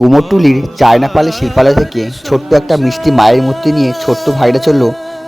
কুমোরটুলির চায়নাপালে শিল্পালয় থেকে ছোট্ট একটা মিষ্টি মায়ের মূর্তি নিয়ে ছোট্ট ভাইরা চলল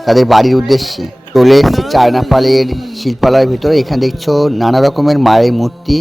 তাদের বাড়ির উদ্দেশ্যে। চলে এসেছে চায়নাপালের শিল্পালয়ের ভিতরে। এখানে দেখছ নানা রকমের মায়ের মূর্তি,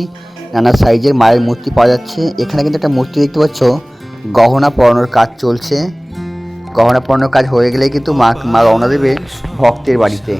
নানা সাইজের মায়ের মূর্তি পাওয়া যাচ্ছে। এখানে কিন্তু একটা মূর্তি দেখতে পাচ্ছ, গহনা পরানোর কাজ চলছে। গহনা পরানোর কাজ হয়ে গেলে কিন্তু মা মা রওনা দেবে ভক্তের বাড়িতে।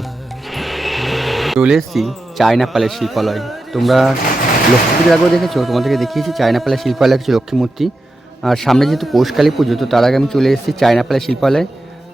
চলে এসেছি চায়নাপালের শিল্পালয়। তোমরা লক্ষ্মী পুজোর আগেও দেখেছ, তোমাদেরকে দেখিয়েছি চায়নাপালের শিল্পালয় কিছু লক্ষ্মী মূর্তি। আর সামনে যেহেতু পৌষকালী পুজো তো তার আগে আমি চলে এসেছি চায়নাপালের শিল্পালয়।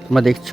তোমরা দেখছ।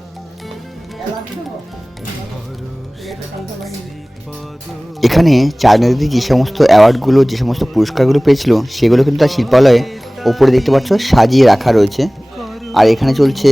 এখানে চায়নাদি যে সমস্ত অ্যাওয়ার্ডগুলো যে সমস্ত পুরস্কারগুলো পেয়েছিল, সেগুলো কিন্তু তার শিল্পালয়ে ওপরে দেখতে পাচ্ছ সাজিয়ে রাখা রয়েছে। আর এখানে চলছে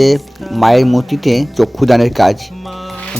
মায়ের মূর্তিতে চক্ষুদানের কাজ।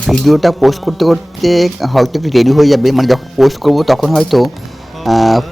ভিডিওটা পোস্ট করতে করতে হয়তো একটু দেরি হয়ে যাবে মানে যখন পোস্ট করব তখন হয়তো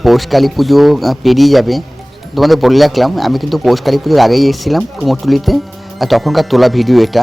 পৌষ কালী পুজো পেরিয়ে যাবে। তোমাদের বলে রাখলাম, আমি কিন্তু পৌষ কালী পুজোর আগেই এসেছিলাম কুমোরটুলিতে, আর তখনকার তোলা ভিডিও এটা।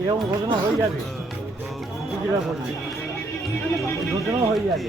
এরকম ঘটনা হয়ে যাবে। কিছুটা করবে ঘটনা হয়ে যাবে।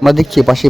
আমরা দেখছি পাশে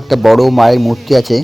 একটা বড় মায়ের মূর্তি আছে।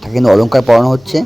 তাকে কিন্তু অলঙ্কার পরানো হচ্ছে।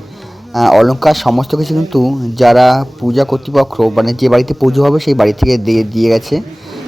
অলঙ্কার সমস্ত কিছু কিন্তু যারা পূজা কর্তৃপক্ষ মানে যে বাড়িতে পুজো হবে সেই বাড়ি থেকে দিয়ে দিয়ে গেছে।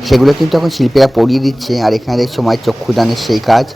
সেগুলো কিন্তু এখন শিল্পীরা পরিয়ে দিচ্ছে। আর এখানে দেখছ মায়ের চক্ষুদানের সেই কাজ।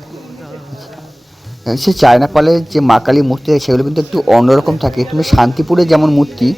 সে চায়নাপালের যে মা কালীর মূর্তি সেগুলো কিন্তু একটু অন্যরকম থাকে। তুমি শান্তিপুরে যেমন মূর্তি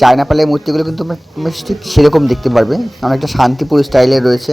চায়নাপালের মূর্তিগুলো কিন্তু তোমরা ঠিক সেরকম দেখতে পারবে। অনেকটা শান্তিপুর স্টাইলে রয়েছে।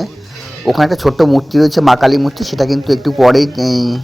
ওখানে একটা ছোট্ট মূর্তি রয়েছে, মা কালী মূর্তি। সেটা কিন্তু একটু পরেই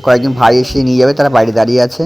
কয়েকজন ভাই এসে নিয়ে যাবে, তারা বাইরে দাঁড়িয়ে আছে।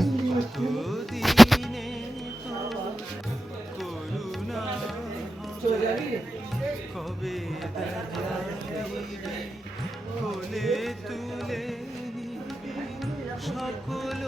সকল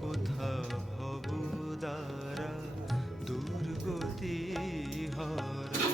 কোথা হব দ্বারা দুর্গতি হারা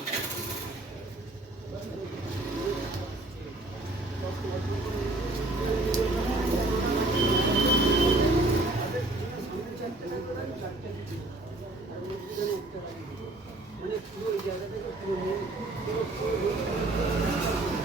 মানে পুরো ওই পুরো পুরো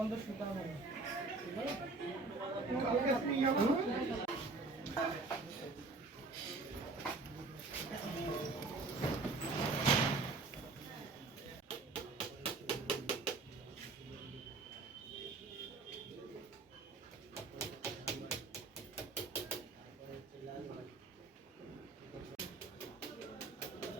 এখন তো শুকা নাই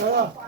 Yeah.